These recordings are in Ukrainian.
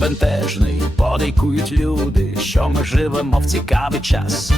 бентежний, подейкують люди, що ми живемо в цікавий час.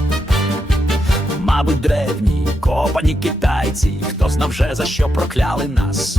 Мабуть, древні, копані китайці, хто знав вже за що прокляли нас.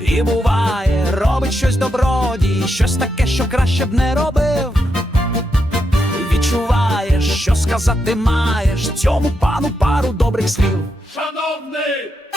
І буває, робить щось добродій, щось таке, що краще б не робив. Відчуваєш, що сказати маєш цьому пану пару добрих слів. Шановний!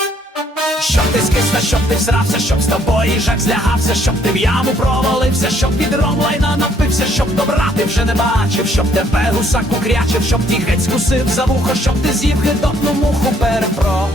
Ти скисла, щоб ти всрався, щоб з тобою жак злягався, щоб ти в яму провалився, щоб відром лайна напився, щоб добра ти вже не бачив, щоб тебе гусак укрячив, щоб ті геть скусив за вухо, щоб ти з'їв гидотну муху перепрошу.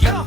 Я.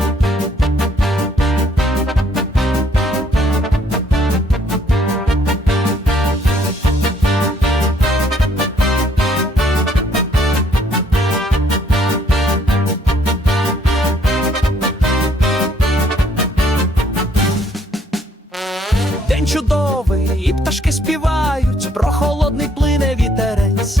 День чудовий, і пташки співають, про холодний плине вітерець.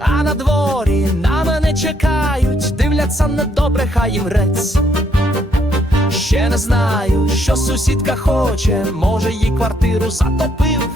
А на дворі на мене чекають, дивляться на добре, хай їм грець. Ще не знаю, що сусідка хоче, може їй квартиру затопив.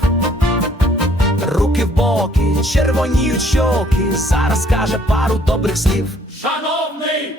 Руки в боки, червоніють щоки, зараз каже пару добрих слів. Шановний!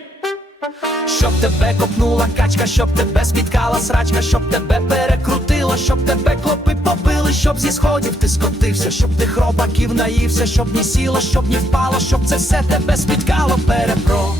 Щоб тебе копнула качка, щоб тебе спіткала срачка, щоб тебе перекрутило, щоб тебе клопи побили, щоб зі сходів ти скотився, щоб ти хробаків наївся, щоб ні сіло, щоб ні впало, щоб це все тебе спіткало, перепрошую.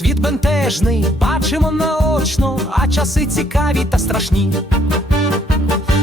Світ бентежний, бачимо наочно, а часи цікаві та страшні.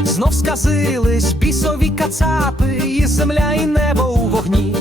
Знов сказились бісові кацапи, і земля, і небо у вогні.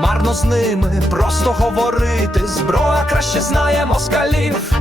Марно з ними просто говорити, зброя краще знає москалів.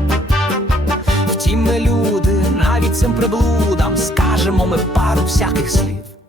Втім, ми люди, навіть цим приблудам скажемо ми пару всяких слів.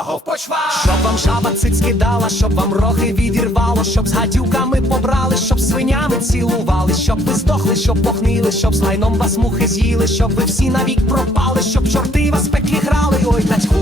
Агов почва, щоб вам жаба цицьки дала, щоб вам роги відірвало, щоб з гадюками побрали, щоб свинями цілували, щоб ви здохли, щоб похнили, щоб з лайном вас мухи з'їли, щоб ви всі навік пропали, щоб чорти вас пеклі грали, ой, татьку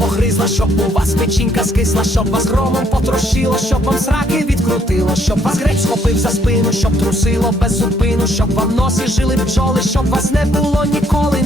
погризла, щоб у вас печінка скисла, щоб вас громом потрощило, щоб вам сраки відкрутило, щоб вас грець схопив за спину, щоб трусило без зупину, щоб вам носі жили бджоли, щоб вас не було ніколи,